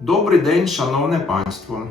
Добрий день, шановне панство!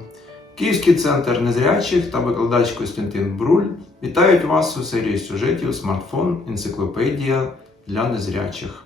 Київський центр незрячих та викладач Костянтин Бруль вітають вас у серії сюжетів Смартфон Енциклопедія для незрячих.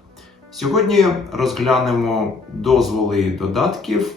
Сьогодні розглянемо дозволи додатків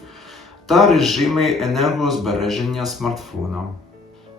та режими енергозбереження смартфона.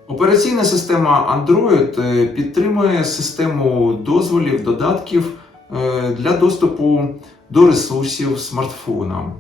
Операційна система Android е, підтримує систему дозволів додатків е, для доступу до ресурсів смартфона.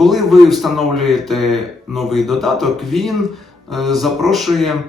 Коли ви встановлюєте новий додаток, він е, запрошує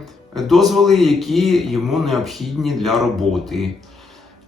дозволи, які йому необхідні для роботи.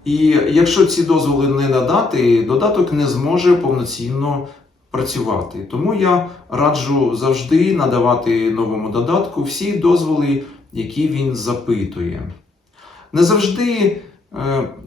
І якщо ці дозволи не надати, додаток не зможе повноцінно працювати. Тому я раджу завжди надавати новому додатку всі дозволи, які він запитує. Не завжди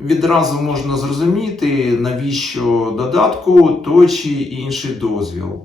відразу можна зрозуміти, навіщо додатку той чи інший дозвіл.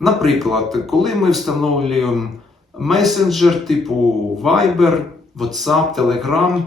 Наприклад, коли ми встановлюємо месенджер типу Viber, WhatsApp, Telegram,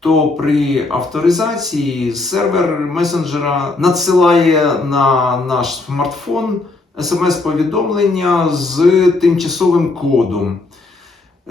то при авторизації сервер месенджера надсилає на наш смартфон смс-повідомлення з тимчасовим кодом.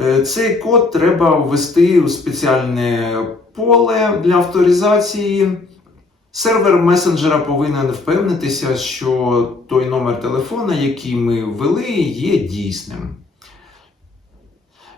Е, Цей код треба ввести у спеціальне поле для авторизації. Сервер месенджера повинен впевнитися, що той номер телефона, який ми ввели, є дійсним.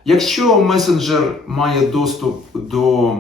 Якщо месенджер має доступ до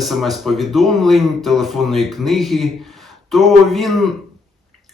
смс-повідомлень, телефонної книги, то він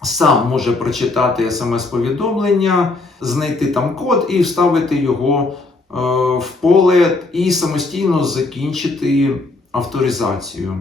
сам може прочитати смс-повідомлення, знайти там код і вставити його е, в поле і самостійно закінчити авторизацію.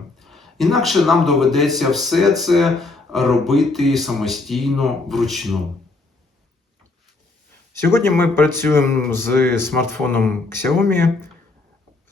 Інакше нам доведеться все це робити самостійно вручну. Сьогодні ми працюємо з смартфоном Xiaomi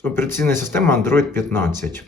з операційної системи Android 15.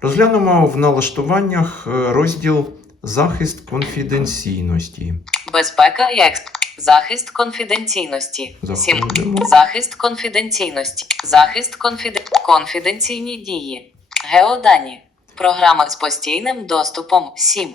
Розглянемо в налаштуваннях е, розділ Захист конфіденційності. Безпека і експ. Захист конфіденційності. Заходимо. Захист конфіденційності. Захист конфіде... конфіденційні дії. Геодані. Програма з постійним доступом 7.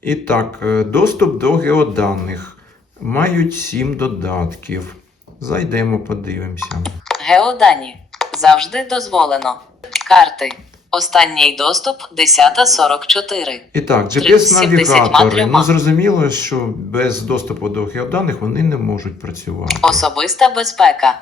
І так, е, доступ до геоданих. Мають 7 додатків. Зайдемо, подивимося. Геодані. Завжди дозволено. Карти. Останній доступ 10.44. І так, 70 GPS-навігатори. Ну, зрозуміло, що без доступу до геоданих вони не можуть працювати. Особиста безпека.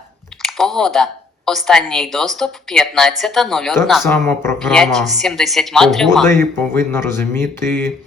Погода. Останній доступ 15.01. Так само програма 5 з 73. повинна розуміти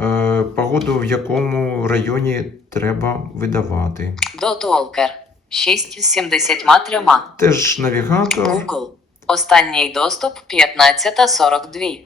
е, погоду, в якому районі треба видавати. Дотолкер 6 з 73. Теж навігатор. Google. Останній доступ 15.42.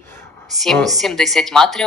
7 А- з 73.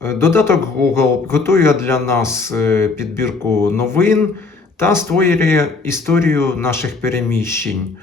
Е, Додаток Google готує для нас е, підбірку новин та створює історію наших переміщень.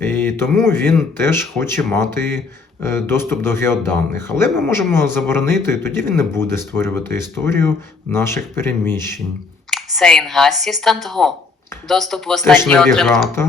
І тому він теж хоче мати е, доступ до геоданих. Але ми можемо заборонити, тоді він не буде створювати історію наших переміщень. Go. Доступ в останній навігатор.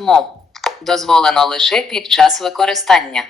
Mov. Дозволено лише під час використання.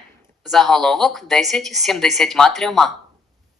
Заголовок 10 з 73.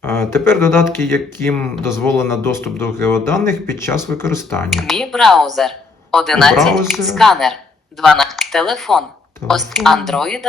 Е, Тепер додатки, яким дозволено доступ до геоданих під час використання. Мій браузер. 11. Браузер. Сканер. 12. Телефон. Ост Android.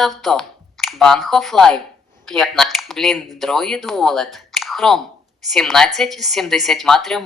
Bank of Live. 15. Blind Droid Wallet. Chrome. 17 з 73. Е,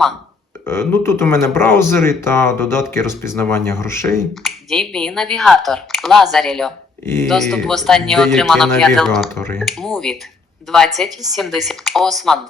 Ну тут у мене браузери та додатки розпізнавання грошей. DB Навігатор. Лазарільо. І Доступ в останнє отримано п'яте- навігатори. Move 20 з 70. Осман.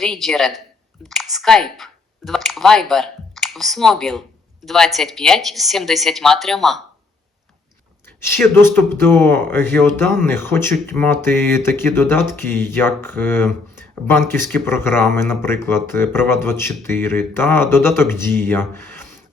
Ріджеред. Skype. Два- Viber. Всмобіл. 25 з 73. Ще доступ до геоданих хочуть мати такі додатки, як е, банківські програми, наприклад, е, Приват24 та додаток Дія.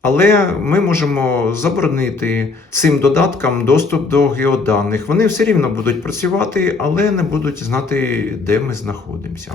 Але ми можемо заборонити цим додаткам доступ до геоданих. Вони все рівно будуть працювати, але не будуть знати, де ми знаходимося.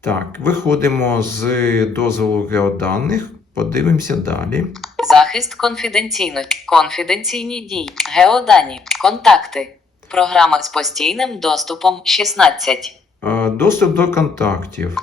Так, виходимо з дозволу геоданих, подивимося далі. Захист конфіденційності. Конфіденційні дії. Геодані. Контакти. Програма з постійним доступом 16. Е, Доступ до контактів.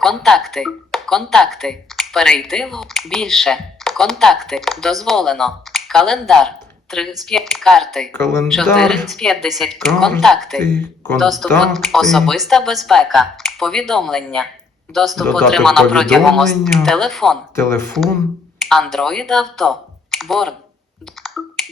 Контакти. Контакти. Перейти в більше. Контакти. Дозволено. Календар. 3 з 5 карти. Календар. 4 з 50. Карти, Контакти. Доступ контакти, особиста безпека. Повідомлення. Доступ Додаток отримано протягом ос- повідомлення. телефон. телефон, Android авто. Борд.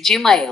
Gmail.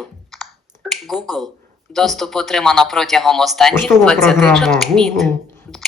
Google. Доступ отримано протягом останніх поштова 24 програма днів.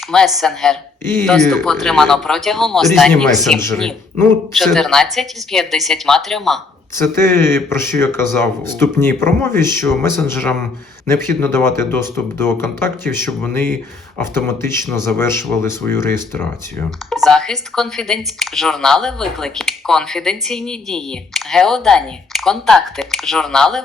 Google і Доступ е, отримано протягом різні останніх 7 месенджери. днів. Ну, це 14 з 53. Це те, про що я казав у вступній промові, що месенджерам необхідно давати доступ до контактів, щоб вони автоматично завершували свою реєстрацію. Захист конфіденцій. Журнали викликів. Конфіденційні дії. Геодані. Контакти. Журнали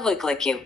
викликів.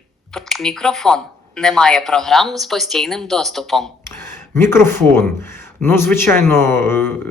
Мікрофон. Немає програм з постійним доступом. Мікрофон. Ну, звичайно,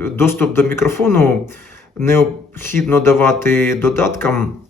е, доступ до мікрофону необхідно давати додаткам,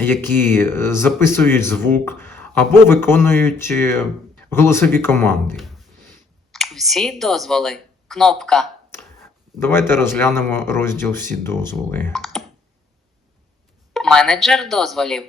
які е, записують звук або виконують е, голосові команди. Всі дозволи. Кнопка. Давайте розглянемо розділ всі дозволи. Менеджер дозволів.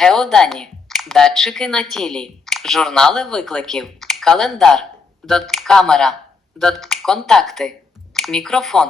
Геодані. Датчики на тілі. Журнали викликів. Календар. Дот... Камера. Дот... Контакти. Мікрофон.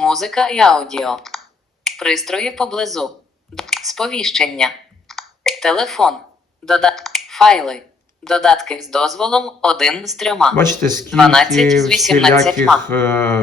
Музика і аудіо. Пристрої поблизу. Сповіщення. Телефон. Дода... Файли. Додатки з дозволом один з трьома. Бачите, скільки 12 з 18. е,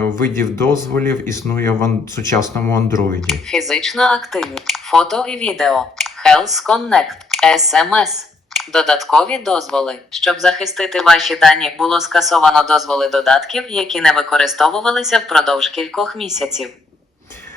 видів дозволів існує в ан- сучасному андроїді. Фізична активність, фото і відео, Health Connect, SMS. Додаткові дозволи. Щоб захистити ваші дані, було скасовано дозволи додатків, які не використовувалися впродовж кількох місяців.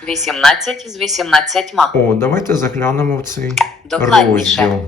18 з 18. О, давайте заглянемо в цей Докладніше. розділ.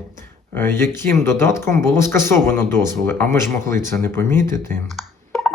Е, Яким додатком було скасовано дозволи, а ми ж могли це не помітити.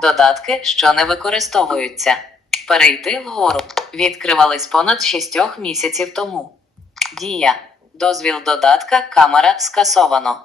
Додатки, що не використовуються. Перейти вгору. Відкривались понад 6 місяців тому. Дія. Дозвіл додатка камера скасовано.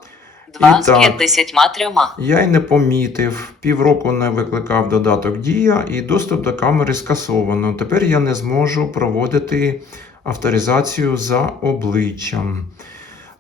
2 з І так. 53. Я й не помітив, півроку не викликав додаток Дія і доступ до камери скасовано. Тепер я не зможу проводити авторизацію за обличчям.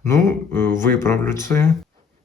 Ну, е, виправлю це.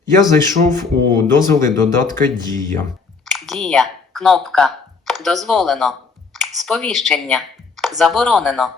Я зайшов у дозволи додатка Дія. Дія. Кнопка. Дозволено. Сповіщення. Заборонено.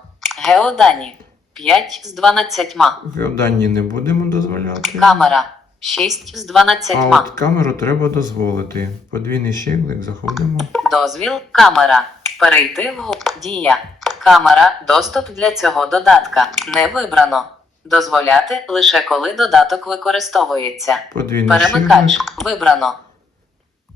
Геодані. 5 з 12. Дані не будемо дозволяти. Камера. 6 з 12. А от камеру треба дозволити. Подвійний щеглик, заходимо. Дозвіл. Камера. Перейти в Дія. Камера. Доступ для цього додатка. Не вибрано. Дозволяти лише коли додаток використовується. Подвійний Перемикач. щеглик. Вибрано.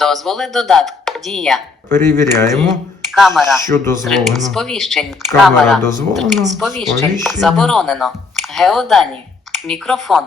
Дозволи додатку. Дія. Перевіряємо, Камера. що Три дозволено. сповіщень. Камера Камера. дозволено. Сповіщень. Сповіщення. Заборонено. Геодані. Мікрофон.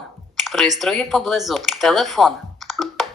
Пристрої поблизу. Телефон.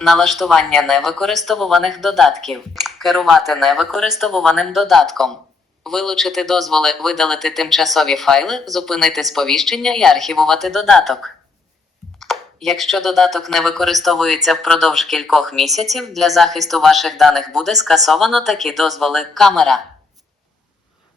Налаштування невикористовуваних додатків. Керувати невикористовуваним додатком. Вилучити дозволи, видалити тимчасові файли, зупинити сповіщення і архівувати додаток. Якщо додаток не використовується впродовж кількох місяців, для захисту ваших даних буде скасовано такі дозволи. Камера.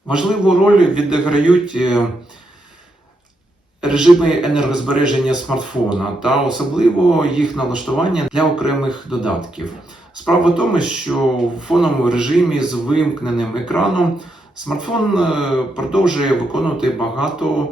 Важливу роль відіграють е, режими енергозбереження смартфона та особливо їх налаштування для окремих додатків. Справа в тому, що в фоновому режимі з вимкненим екраном смартфон е, продовжує виконувати багато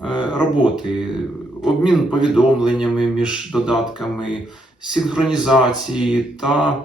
е, роботи, обмін повідомленнями між додатками, синхронізації та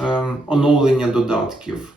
е, оновлення додатків.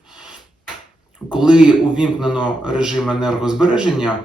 Коли увімкнено режим енергозбереження,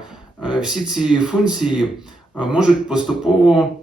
всі ці функції е, можуть поступово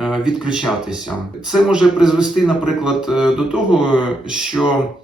е, відключатися. Це може призвести, наприклад, е, до того, що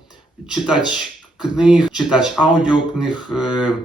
читач книг, читач аудіокниг е,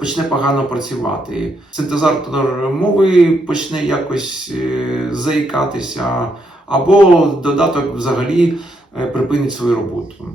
почне погано працювати. Синтезатор мови почне якось е, заїкатися, або додаток взагалі е, припинить свою роботу.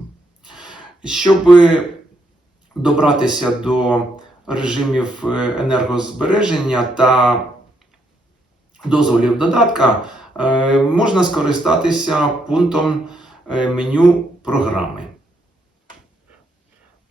Щоб добратися до режимів е, енергозбереження та дозволів додатка, е, можна скористатися пунктом е, меню програми.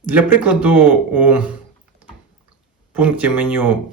Для прикладу, у пункті меню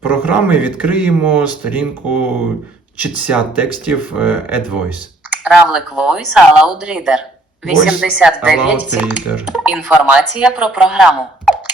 програми відкриємо сторінку читця текстів е, Add Voice. Равлик Voice Aloud Reader. 89 Aloud ці... Reader. Інформація про програму.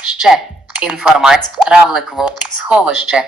Ще. Інформація. Равлик Во. Сховище.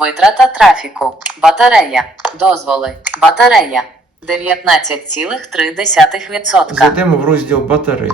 Витрата трафіку. Батарея. Дозволи. Батарея. 19,3%. Зайдемо в розділ батарея.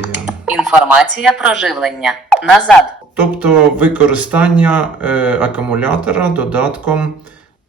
Інформація про живлення. Назад. Тобто використання е, акумулятора додатком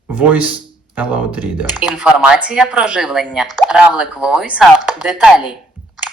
Voice Aloud Reader. Інформація про живлення. Равлик Voice App. Деталі.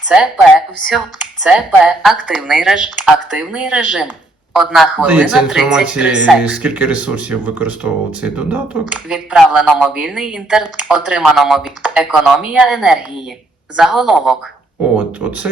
ЦП. Все. ЦП. Активний режим. Активний режим. Одна Дається хвилина 33 інформація, секунд. скільки ресурсів використовував цей додаток. Відправлено мобільний інтернет. Отримано мобіль. Економія енергії. Заголовок. От, оце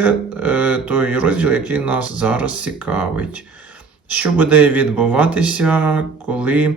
е, той розділ, який нас зараз цікавить. Що буде відбуватися, коли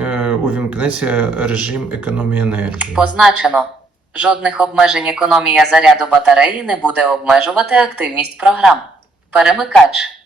е, увімкнеться режим економії енергії? Позначено. Жодних обмежень економія заряду батареї не буде обмежувати активність програм. Перемикач.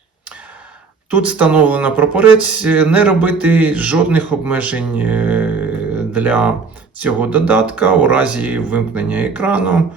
Тут встановлено прапорець е, не робити жодних обмежень е, для цього додатка у разі вимкнення екрану.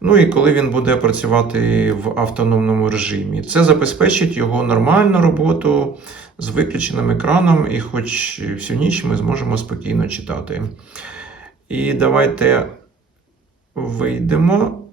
Ну і коли він буде працювати в автономному режимі. Це забезпечить його нормальну роботу з виключеним екраном, і хоч всю ніч ми зможемо спокійно читати. І давайте вийдемо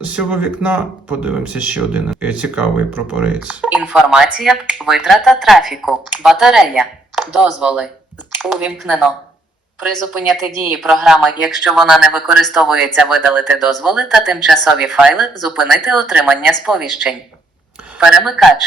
з цього вікна, подивимося ще один цікавий прапорець. Інформація. Витрата трафіку. Батарея. Дозволи. Увімкнено. Призупиняти дії програми, якщо вона не використовується, видалити дозволи та тимчасові файли, зупинити отримання сповіщень. Перемикач.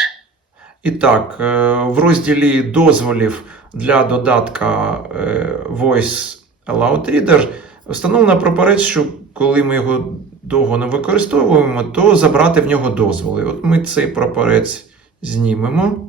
І так, е, в розділі дозволів для додатка е, Voice Aloud Reader встановлено прапорець, що коли ми його довго не використовуємо, то забрати в нього дозволи. От ми цей прапорець знімемо.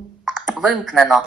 Вимкнено.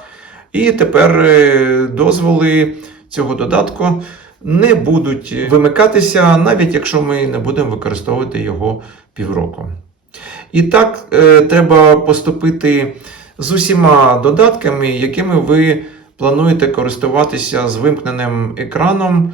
І тепер е, дозволи цього додатку не будуть вимикатися, навіть якщо ми не будемо використовувати його півроку. І так е, треба поступити з усіма додатками, якими ви плануєте користуватися з вимкненим екраном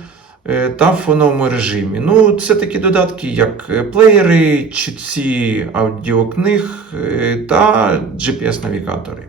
та в фоновому режимі. Ну, це такі додатки, як е, плеєри, чітці аудіокниг е, та GPS-навігатори.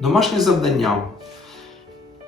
Домашнє завдання.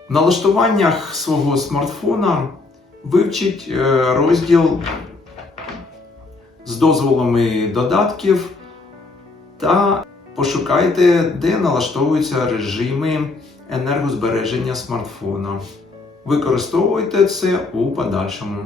В налаштуваннях свого смартфона вивчіть е, розділ з дозволами додатків та пошукайте, де налаштовуються режими енергозбереження смартфона. Використовуйте це у подальшому.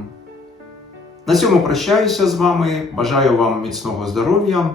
На цьому прощаюся з вами. Бажаю вам міцного здоров'я.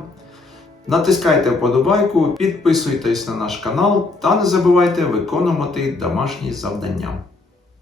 Натискайте вподобайку, підписуйтесь на наш канал та не забувайте виконувати домашні завдання.